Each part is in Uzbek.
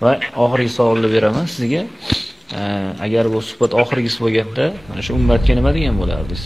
va oxirgi savolni beraman sizga. Agar bu suhbat oxirgisi bo'lganda mana shu ummatga nima degan bo'lardingiz?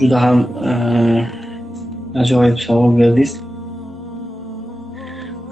Juda ham e, ajoyib savol berdingiz.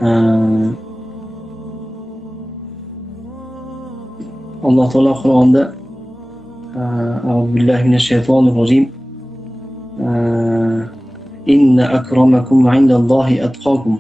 E, Alloh taolo qur'onda أعوذ بالله من الشيطان الرجيم إن أكرمكم عند الله أتقاكم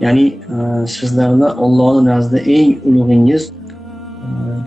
ya'ni sizlarni Allohning nazdida eng ulug'ingiz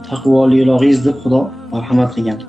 taqvolirog'ingiz deb Xudo marhamat qilgan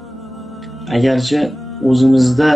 agarchi o'zimizda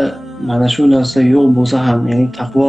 mana shu narsa yo'q bo'lsa ham ya'ni taqvo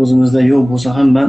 o'zimizda yo'q bo'lsa ham man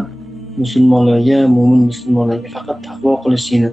musulmonlarga mo'min musulmonlarga faqat taqvo qilishlikni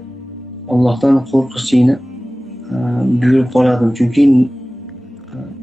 Allohdan qo'rqishlikni buyurib qoladim chunki e,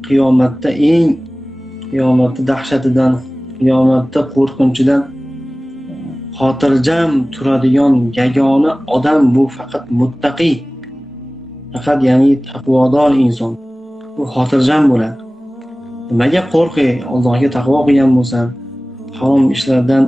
qiyomatda eng qiyomatni dahshatidan qiyomatda qo'rqinchidan e, xotirjam turadigan yagona odam bu faqat muttaqiy faqat ya'ni taqvodor inson. U xotirjam bo'ladi. Nimaga qo'rqay allohga taqvo qilgan bo'lsam harom ishlardan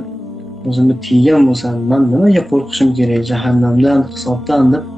o'zimni tiygan bo'lsam man nimaga qo'rqishim kerak? Jahannamdan hisobdan deb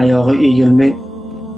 oyog'i egilmay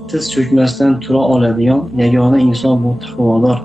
tiz cho'kmasdan tura oladigan yagona inson bu taqvodor.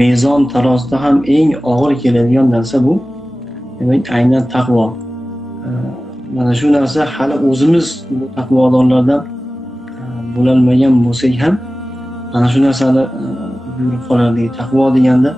Mezon tarozida ham eng og'ir keladigan narsa bu. Demak aynan taqvo. Mana shu narsa hali o'zimiz bu taqvodorlardan e, bo'lolmagan bo'lsak ham mana shu narsani e, buyurib qolardik. Taqvo deganda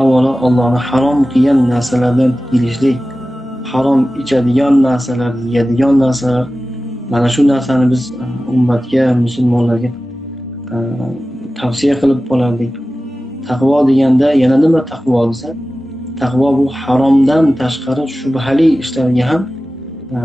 avvalo allohni harom qilgan narsalardan tiyilishlik harom ichadigan narsalar yeyadigan narsalar. Mana shu narsani biz e, ummatga musulmonlarga e, tavsiya qilib qolardik. Taqvo deganda yana nima taqvo desa taqvo bu haromdan tashqari shubhali ishlarga ham e,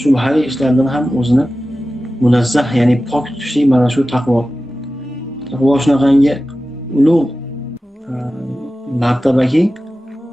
shubhali ishlardan ham o'zini munazzah ya'ni pok tutishlik mana shu taqvo. Taqvo shunaqangi ulug' martabaki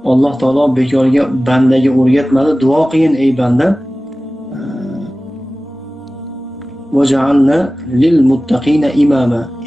alloh taolo bekorga bandaga o'rgatmadi. Duo qilgin ey banda.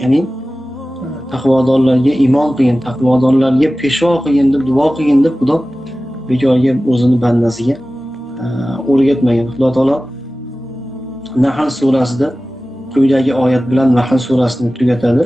Ya'ni taqvodorlarga imom qilgin taqvodorlarga peshvo qilgin deb duo qilgin deb xudo bekorga o'zini bandasiga o'rgatmagan. Xudo taolo nahl surasida quyidagi oyat bilan nahl surasini tugatadi.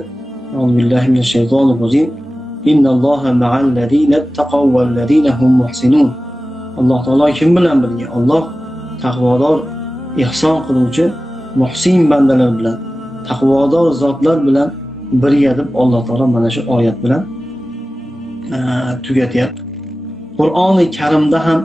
Billahi minash shaytonir rojim. Alloh taolo kim bilan birga? Olloh taqvodor ehson qiluvchi muhsin bandalar bilan taqvodor zotlar bilan birga deb alloh taolo mana shu oyat bilan e, tugatyapti. Qur'oni karimda ham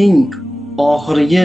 eng oxirgi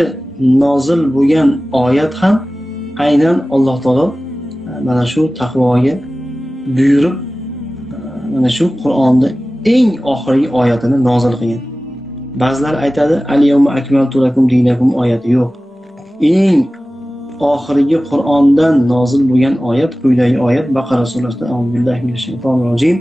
nozil bo'lgan oyat ham aynan alloh taolo e, mana shu taqvoga buyurib mana shu qur'onni eng oxirgi oyatini nozil qilgan. Ba'zilar aytadi dinakum oyati yo'q. Eng oxirgi qur'ondan nozil bo'lgan oyat quyidagi oyat baqara surasida billahi minash shaytonir rojim.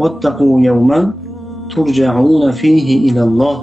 Vattaqu yawman turja'una fihi ilalloh.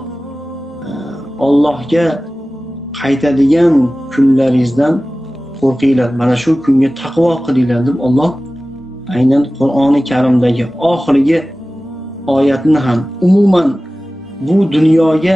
Allohga qaytadigan kunlaringizdan qo'rqinglar. Mana shu kunga taqvo qilinglar deb Alloh aynan Qur'oni Karimdagi oxirgi oyatni ham umuman bu dunyoga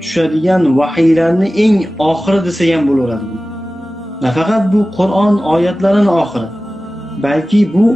tushadigan vahiylarni eng oxiri desa ham bo'laveradi. Nafaqat bu Qur'on oyatlarining oxiri, balki bu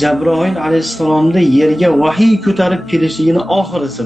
Jabroil alayhissalomni yerga vahiy ko'tarib kelishligini oxirisi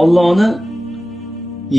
ollohni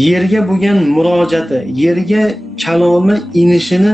yerga bo'lgan murojaati, yerga kalomi inishini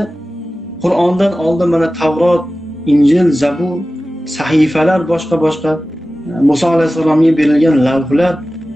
Qur'ondan oldin mana Tavrot, Injil, Zabur, sahifalar boshqa boshqa e, Muso alayhissalomga berilgan lavhlar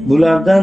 bulardan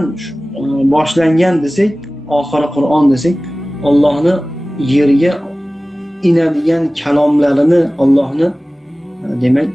e, boshlangan desak, oxiri Qur'on desak, Allohni yerga inadigan kalomlarini, Allohni e, demak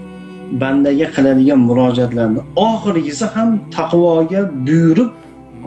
bandaga qiladigan murojaatlarni oxirgisi ham taqvoga buyurib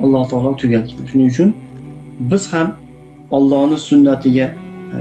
Alloh taolo tugatgan. Shuning uchun biz ham Allohning sunnatiga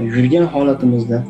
yurgan holatimizda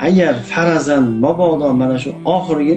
agar farazan mabodo mana shu oxirgi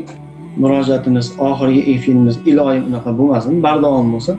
murojaatimiz oxirgi efirimiz iloyim unaqa bo'lmasin bardavom bo'lsin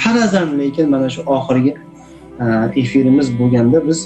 farazan lekin mana shu oxirgi e, efirimiz bo'lganda biz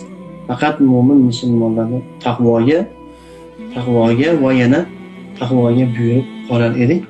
faqat mo'min musulmonlarni taqvoga taqvoga va yana taqvoga buyurib qolar edik.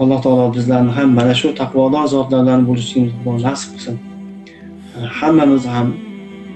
Alloh taolo bizlarni ham mana shu taqvodor zotlardan bo'lishimizni nasib qilsin. E, hammamiz ham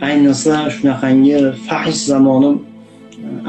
ayniqsa shunaqangi fahish zamoni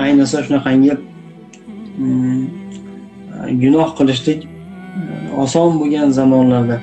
ayniqsa shunaqangi mm, gunoh qilishlik mm, oson bo'lgan zamonlarda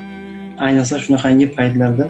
ayniqsa shunaqangi paytlarda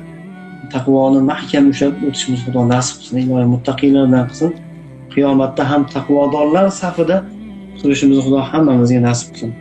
taqvoni mahkam ushlab o'tishimiz xudo nasib qilsin ilohiy muttaqiylardan qilsin. Qiyomatda ham taqvodorlar safida turishimizni xudo hammamizga nasib qilsin.